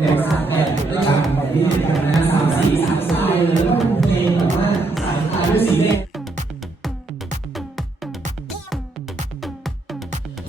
สายเนี่ยด้วยกันแบบนี้กันนะสามสีสามสายเลยแล้วเพลงแบบว่าสายตาด้วยสีแดง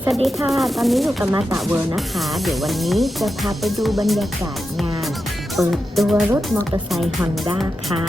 สวัสดีค่ะ ตอนนี้อยู่กับมาตาเวิร์นะคะ เดี๋ยววันนี้จะพาไปดูบรรยากาศงาน เปิดตัวรถมอเตอร์ไซค์ฮอนด้าค่ะ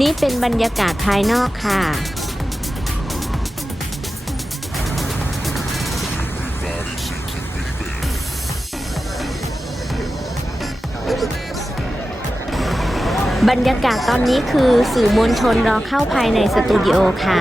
นี่เป็นบรรยากาศภายนอกค่ะ บรรยากาศตอนนี้คือสื่อมวลชนรอเข้าภายในสตูดิโอค่ะ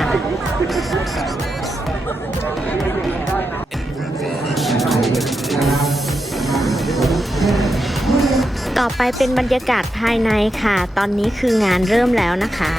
ต่อไปเป็นบรรยากาศภายในค่ะ ตอนนี้คืองานเริ่มแล้วนะคะ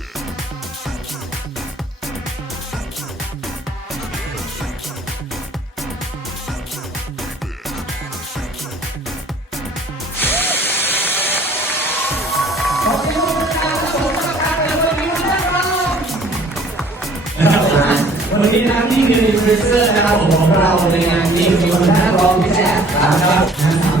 วันนี้นะนี่คือโปรดิวเซอร์นะครับผมของเราในงานนี้มีคนหน้ารองพิเศษนะครับผม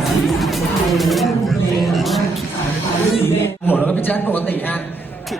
แล้วเพลงสายตาด้วยสีหมดแล้วก็พี่แจ๊คปกติฮะ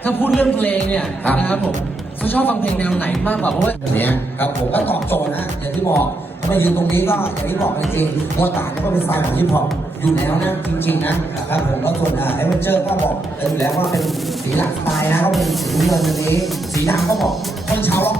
ถ้าพูดเรื่องเพลงเนี่ยนะครับผมเขาชอบฟังเพลงแนวไหนมากกว่าเพราะว่าเนี้ยครับผมก็ตอบโจทย์นะอย่างที่บอกถ้ามายืนตรงนี้ก็อย่างที่บอกจริงๆโมตาก็เป็นสไตล์ของฮิปฮอปอยู่แล้วนะจริง ๆ นะครับผมแล้วส่วนอ่าเอเวนเจอร์ก็บอกอยู่แล้วว่าเป็นสีหลักสไตล์นะก็เป็นสีเงินอันนี้ สีดำก็บอกคนชาวล็อก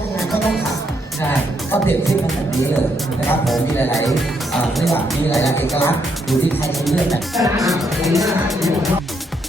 เปรียบเทียบกันแบบนี้เลยนะครับผมมีหลายๆอ่าเรียกว่ามีหลายๆเอกลักษณ์อยู่ที่ใครจะเลือกแบบ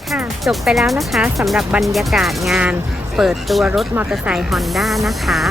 ค่ะ จบไปแล้วนะคะสำหรับบรรยากาศงาน เปิดตัวรถมอเตอร์ไซค์ฮอนด้านะคะ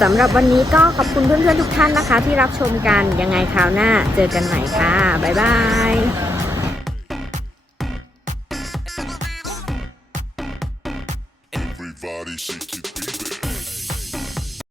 สำหรับวันนี้ก็ขอบคุณเพื่อนๆทุกท่านนะคะ ที่รับชมกันยังไงคราวหน้าเจอกันใหม่ค่ะ บ๊ายบาย